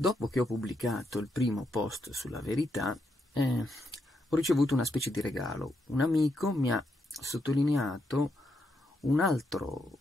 Dopo che ho pubblicato il primo post sulla verità, eh, ho ricevuto una specie di regalo. Un amico mi ha sottolineato un altro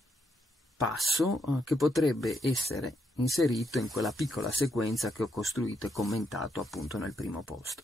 passo eh, che potrebbe essere inserito in quella piccola sequenza che ho costruito e commentato appunto nel primo post.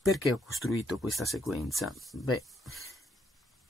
Perché ho costruito questa sequenza? Beh,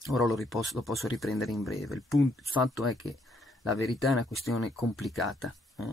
ora lo, riposo, lo posso riprendere in breve. Il, punto, il, fatto è che la verità è una questione complicata eh,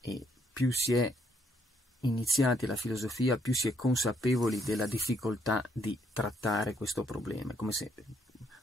e più si è iniziati la filosofia, più si è consapevoli della difficoltà di trattare questo problema. È come se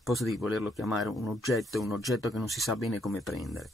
posso di volerlo chiamare un oggetto, un oggetto che non si sa bene come prendere.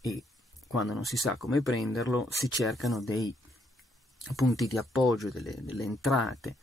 E quando non si sa come prenderlo, si cercano dei punti di appoggio, delle, delle entrate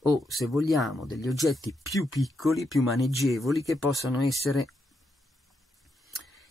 o, se vogliamo, degli oggetti più piccoli, più maneggevoli che possano essere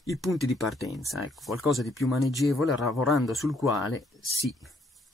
i punti di partenza, ecco, qualcosa di più maneggevole lavorando sul quale si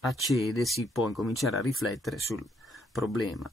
accede, si può incominciare a riflettere sul problema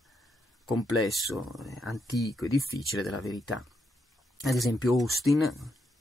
complesso, eh, antico e difficile della verità. Ad esempio Austin,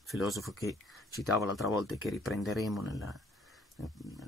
filosofo che citavo l'altra volta e che riprenderemo nella,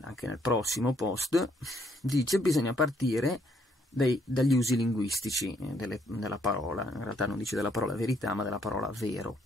anche nel prossimo post, dice che bisogna partire dai, dagli usi linguistici eh, delle, della parola, in realtà non dice della parola verità ma della parola vero.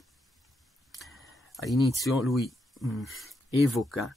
All'inizio lui mh, evoca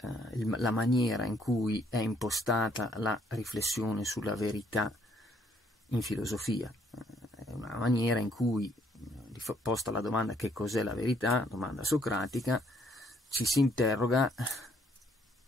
eh, la maniera in cui è impostata la riflessione sulla verità in filosofia. È una maniera in cui, eh, posta la domanda che cos'è la verità, domanda socratica, ci si interroga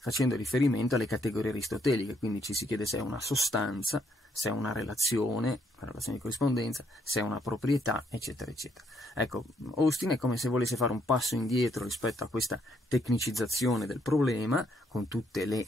facendo riferimento alle categorie aristoteliche, quindi ci si chiede se è una sostanza, se è una relazione, una relazione di corrispondenza, se è una proprietà, eccetera, eccetera. Ecco, Austin è come se volesse fare un passo indietro rispetto a questa tecnicizzazione del problema, con tutte le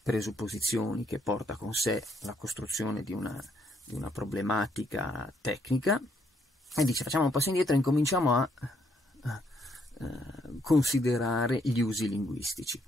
presupposizioni che porta con sé la costruzione di una di una problematica tecnica e dice facciamo un passo indietro e incominciamo a, a, a eh, considerare gli usi linguistici.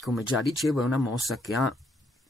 Come già dicevo è una mossa che ha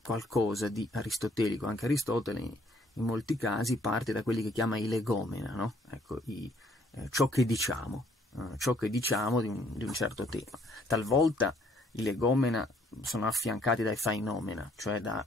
qualcosa di aristotelico, anche Aristotele in molti casi parte da quelli che chiama i legomena, no? ecco, i, eh, ciò che diciamo, eh, ciò che diciamo di un, di un, certo tema. Talvolta i legomena sono affiancati dai phenomena, cioè da,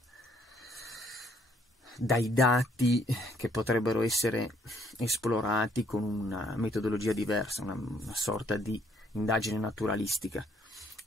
dai dati che potrebbero essere esplorati con una metodologia diversa, una, una sorta di indagine naturalistica,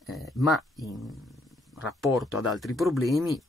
eh, ma in rapporto ad altri problemi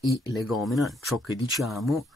i legomena, ciò che diciamo,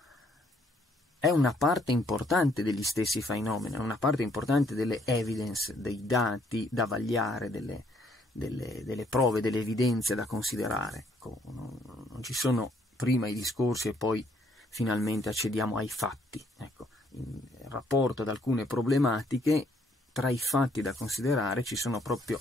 è una parte importante degli stessi fenomeni, è una parte importante delle evidence, dei dati da vagliare, delle, delle, delle prove, delle evidenze da considerare. Ecco, non, non ci sono prima i discorsi e poi finalmente accediamo ai fatti. Ecco, in rapporto ad alcune problematiche, tra i fatti da considerare ci sono proprio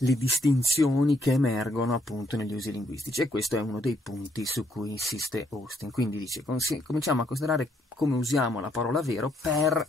le distinzioni che emergono appunto negli usi linguistici e questo è uno dei punti su cui insiste Austin. Quindi dice, cominciamo a considerare come usiamo la parola vero per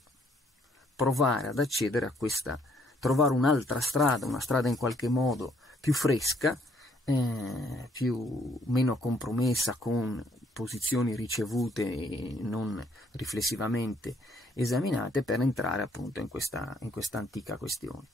provare ad accedere a questa, trovare un'altra strada, una strada in qualche modo più fresca eh, più, meno compromessa con posizioni ricevute e non riflessivamente esaminate per entrare appunto in questa, in questa antica questione.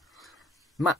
Ma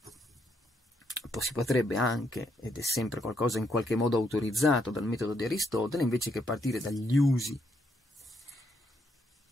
si potrebbe anche, ed è sempre qualcosa in qualche modo autorizzato dal metodo di Aristotele, invece che partire dagli usi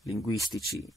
linguistici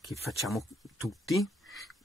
che facciamo tutti,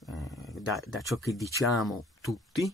eh, da, da ciò che diciamo tutti,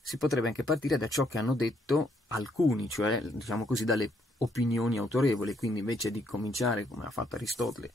si potrebbe anche partire da ciò che hanno detto alcuni, cioè diciamo così dalle opinioni autorevoli, quindi invece di cominciare come ha fatto Aristotele,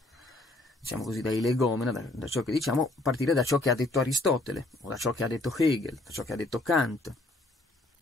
diciamo così dai legomena, da, da, ciò che diciamo, partire da ciò che ha detto Aristotele, o da ciò che ha detto Hegel, da ciò che ha detto Kant.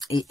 E,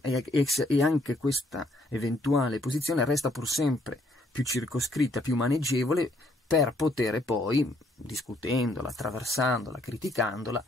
e, e anche questa eventuale posizione resta pur sempre più circoscritta, più maneggevole, per poter poi, discutendola, attraversandola, criticandola,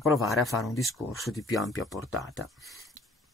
provare a fare un discorso di più ampia portata.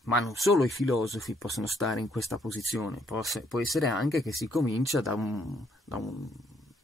Ma non solo i filosofi possono stare in questa posizione, può essere anche che si comincia da, un, da, un,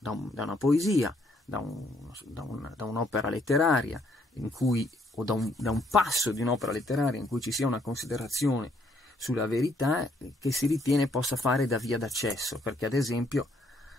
da, un, da una poesia, da, un'opera letteraria, cui, o da un passo di un'opera letteraria in cui ci sia una considerazione sulla verità che si ritiene possa fare da via d'accesso, perché ad esempio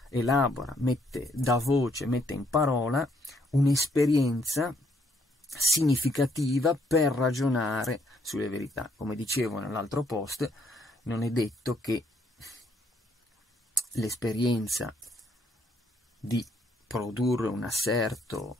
elabora, mette da voce, mette in parola un'esperienza significativa per ragionare sulle verità. Come dicevo nell'altro post, non è detto che l'esperienza di produrre un asserto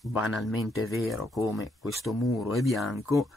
banalmente vero come questo muro è bianco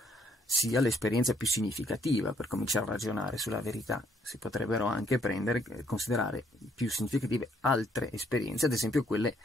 sia l'esperienza più significativa per cominciare a ragionare sulla verità. Si potrebbero anche prendere, considerare più significative altre esperienze, ad esempio quelle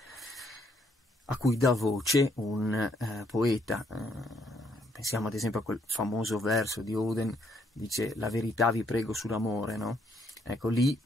a cui dà voce un eh, poeta. Eh, pensiamo ad esempio a quel famoso verso di Oden, dice la verità vi prego sull'amore, no? Ecco, lì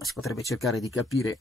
si potrebbe cercare di capire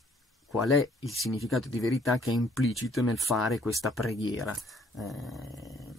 qual è il significato di verità che è implicito nel fare questa preghiera. Eh,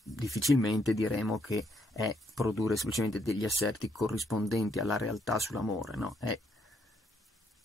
difficilmente diremo che è produrre semplicemente degli asserti corrispondenti alla realtà sull'amore, no? È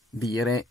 dire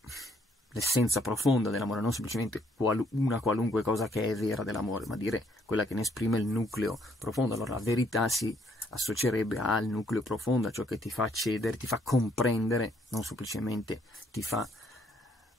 l'essenza profonda dell'amore, non semplicemente qual- una qualunque cosa che è vera dell'amore, ma dire quella che ne esprime il nucleo profondo. Allora la verità si associerebbe al nucleo profondo, a ciò che ti fa accedere, ti fa comprendere, non semplicemente ti fa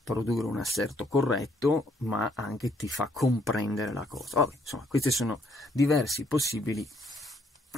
produrre un asserto corretto, ma anche ti fa comprendere la cosa. Vabbè, insomma, queste sono diversi possibili,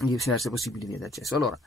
diverse possibili vie d'accesso. Allora,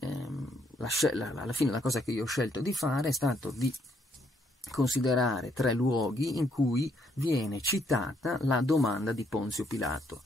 ehm, la, la, alla fine la cosa che io ho scelto di fare è stato di considerare tre luoghi in cui viene citata la domanda di Ponzio Pilato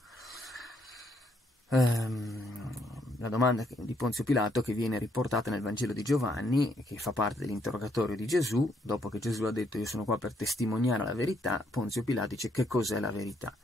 ehm, la domanda di Ponzio Pilato che viene riportata nel Vangelo di Giovanni, che fa parte dell'interrogatorio di Gesù, dopo che Gesù ha detto io sono qua per testimoniare la verità, Ponzio Pilato dice che cos'è la verità.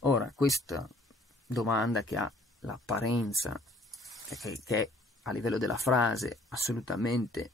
Ora, questa domanda che ha l'apparenza, che, che è a livello della frase assolutamente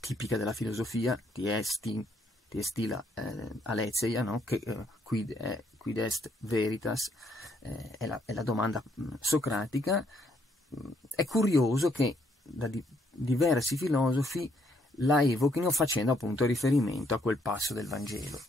tipica della filosofia, ti esti, ti esti la eh, aletheia, no? che, eh, quid, eh, quid est veritas, eh, è, la, è, la, domanda mm, socratica, mm, è curioso che da di, diversi filosofi la evochino facendo appunto riferimento a quel passo del Vangelo.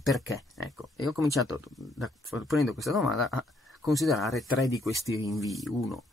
Perché? Ecco, e ho cominciato, da, ponendo questa domanda, a considerare tre di questi rinvii. Uno,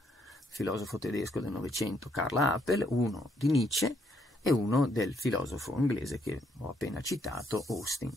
filosofo tedesco del Novecento, Karl Appel, uno di Nietzsche e uno del filosofo inglese che ho appena citato, Austin.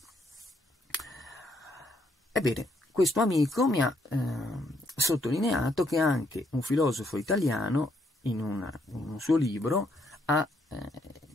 Ebbene, questo amico mi ha eh, sottolineato che anche un filosofo italiano in, una, in un suo libro ha eh,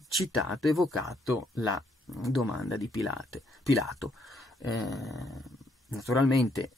citato, evocato la domanda di Pilate, Pilato. Eh, naturalmente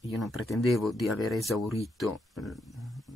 io non pretendevo di aver esaurito, eh,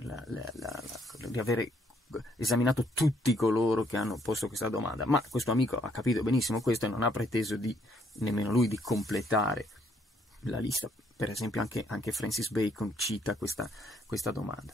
la, la, la, di aver esaminato tutti coloro che hanno posto questa domanda, ma questo amico ha capito benissimo questo e non ha preteso di, nemmeno lui di completare la lista, per esempio anche, anche Francis Bacon cita questa, questa domanda.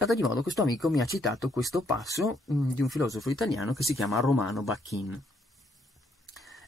Dato di modo, questo amico mi ha citato questo passo mm, di un filosofo italiano che si chiama Romano Bacchin.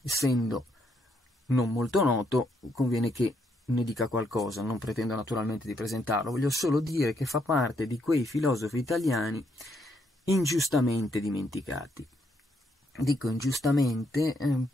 Essendo non molto noto, conviene che ne dica qualcosa, non pretendo naturalmente di presentarlo, voglio solo dire che fa parte di quei filosofi italiani ingiustamente dimenticati. Dico ingiustamente eh,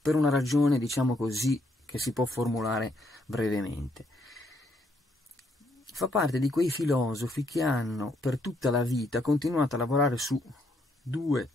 per una ragione, diciamo così, che si può formulare brevemente. Fa parte di quei filosofi che hanno per tutta la vita continuato a lavorare su due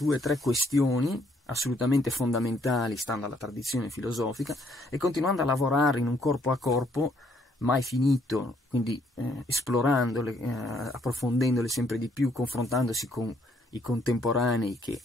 o tre questioni assolutamente fondamentali stando alla tradizione filosofica e continuando a lavorare in un corpo a corpo mai finito, quindi eh, esplorandole, eh, approfondendole sempre di più, confrontandosi con i contemporanei che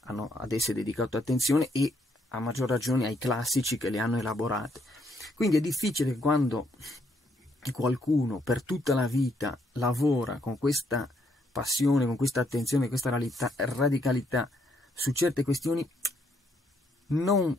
hanno ad esse dedicato attenzione e a maggior ragione ai classici che le hanno elaborate. Quindi è difficile quando qualcuno per tutta la vita lavora con questa passione, con questa attenzione, questa radicalità su certe questioni, non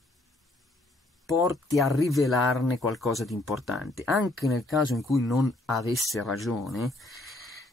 porti a rivelarne qualcosa di importante. Anche nel caso in cui non avesse ragione,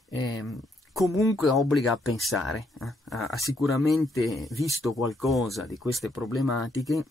ehm, comunque obbliga a pensare, eh? ha, sicuramente visto qualcosa di queste problematiche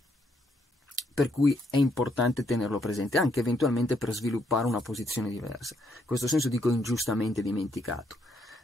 per cui è importante tenerlo presente, anche eventualmente per sviluppare una posizione diversa. In questo senso dico ingiustamente dimenticato.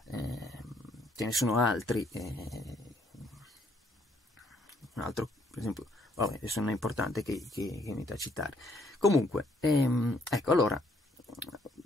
Eh, ce ne sono altri, eh, un altro, per esempio, vabbè, adesso non è importante che, che, che mi da citare. Comunque, ehm, ecco, allora,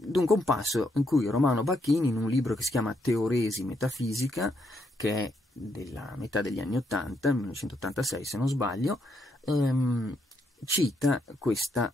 dunque un passo in cui Romano Bacchini, in un libro che si chiama Teoresi Metafisica, che è della metà degli anni 80, 1986 se non sbaglio, ehm, cita questa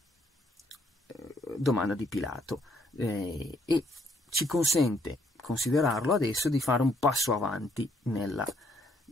eh, domanda di Pilato eh, e ci consente, considerarlo adesso, di fare un passo avanti nella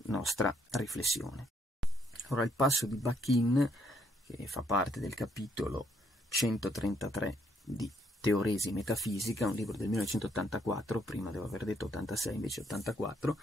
nostra riflessione. Ora il passo di Bachin, che fa parte del capitolo 133 di Teoresi Metafisica, un libro del 1984, prima devo aver detto 86, invece 84,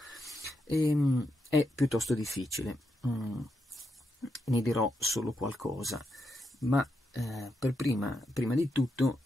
ehm, è piuttosto difficile. Mm, ne dirò solo qualcosa, ma eh, per prima, prima, di tutto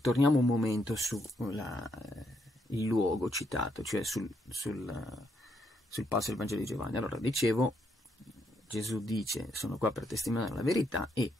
torniamo un momento sul eh, luogo citato, cioè sul, sul, sul passo del Vangelo di Giovanni. Allora, dicevo, Gesù dice sono qua per testimoniare la verità e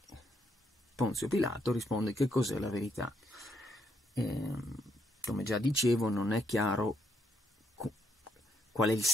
Ponzio Pilato risponde che cos'è la verità. Eh, come già dicevo, non è chiaro qual è, il,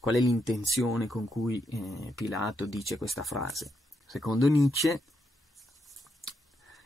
qual è l'intenzione con cui eh, Pilato dice questa frase. Secondo Nietzsche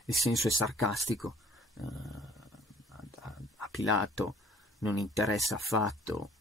il senso è sarcastico. Eh, a, a Pilato non interessa affatto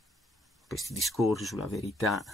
questi discorsi sulla verità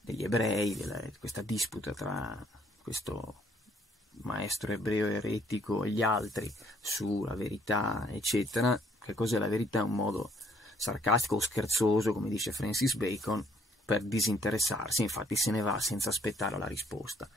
degli ebrei, della, questa disputa tra questo maestro ebreo eretico e gli altri sulla verità, eccetera. Che cos'è la verità? Un modo sarcastico o scherzoso, come dice Francis Bacon, per disinteressarsi, infatti se ne va senza aspettare la risposta.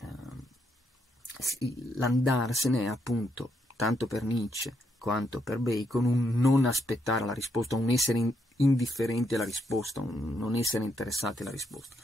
Eh, l'andarsene è appunto, tanto per Nietzsche quanto per Bacon, un non aspettare la risposta, un essere indifferente alla risposta, un non essere interessati alla risposta.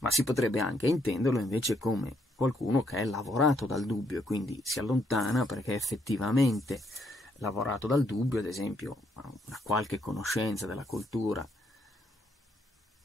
Ma si potrebbe anche intenderlo invece come qualcuno che è lavorato dal dubbio e quindi si allontana perché effettivamente lavorato dal dubbio, ad esempio, una qualche conoscenza della cultura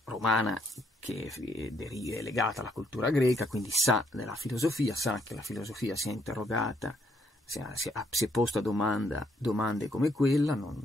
romana che è legata alla cultura greca, quindi sa della filosofia, sa che la filosofia si è interrogata, si, è, si, ha, si è posta domanda, domande come quella, non,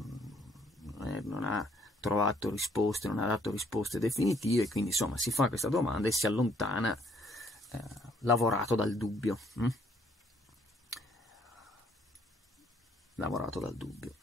non, è, non, ha trovato risposte, non ha dato risposte definitive, quindi insomma si fa questa domanda e si allontana eh, lavorato dal dubbio. Hm? Lavorato dal dubbio.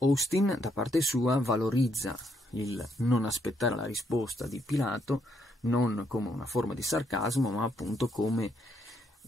Austin, da parte sua, valorizza il non aspettare la risposta di Pilato non come una forma di sarcasmo, ma appunto come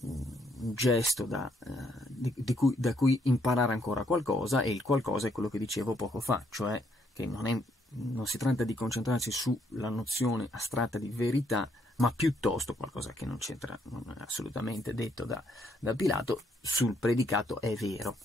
un gesto da, eh, di, di cui, da cui imparare ancora qualcosa e il qualcosa è quello che dicevo poco fa, cioè che non, è, non si tratta di concentrarsi sulla nozione astratta di verità, ma piuttosto qualcosa che non c'entra, non è assolutamente detto da, da Pilato, sul predicato è vero,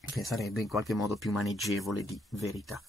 che sarebbe in qualche modo più maneggevole di verità.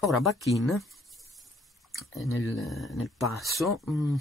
Ora Bachin eh, nel, nel passo, mm,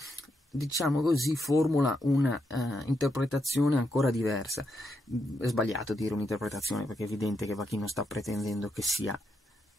diciamo così, formula una uh, interpretazione ancora diversa. È sbagliato dire un'interpretazione perché è evidente che Bachin non sta pretendendo che sia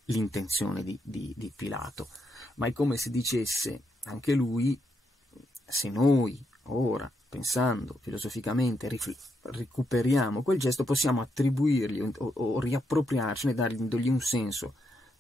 l'intenzione di, di, di Pilato, ma è come se dicesse anche lui, se noi ora pensando filosoficamente, recuperiamo quel gesto, possiamo attribuirgli o, o riappropriarcene, dargli un senso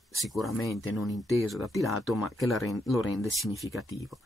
sicuramente non inteso da Pilato, ma che lo rende significativo.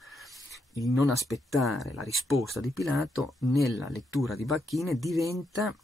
Il non aspettare la risposta di Pilato nella lettura di Bacchine diventa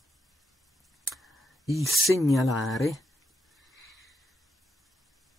il segnalare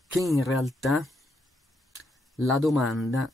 che in realtà la domanda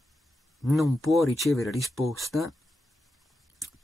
non può ricevere risposta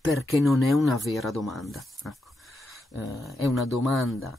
perché non è una vera domanda. Ecco. Eh, è una domanda,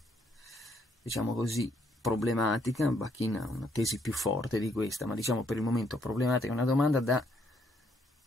diciamo così, problematica, Bachin ha una tesi più forte di questa, ma diciamo per il momento problematica, è una domanda da,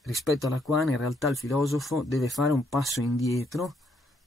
rispetto alla quale in realtà il filosofo deve fare un passo indietro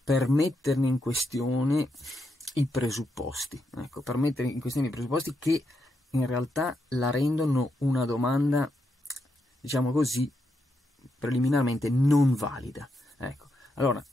per metterne in questione i presupposti, ecco, per mettere in questione i presupposti che in realtà la rendono una domanda, diciamo così, preliminarmente non valida. Ecco. Allora,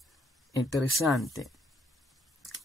è interessante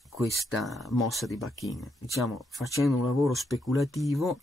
questa mossa di Bachin. Diciamo, facendo un lavoro speculativo,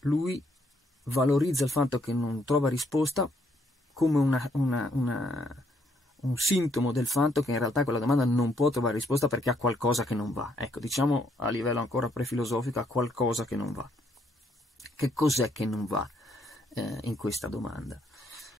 lui valorizza il fatto che non trova risposta come una, una, una, un sintomo del fatto che in realtà quella domanda non può trovare risposta perché ha qualcosa che non va. Ecco, diciamo a livello ancora prefilosofico, ha qualcosa che non va. Che cos'è che non va eh, in questa domanda?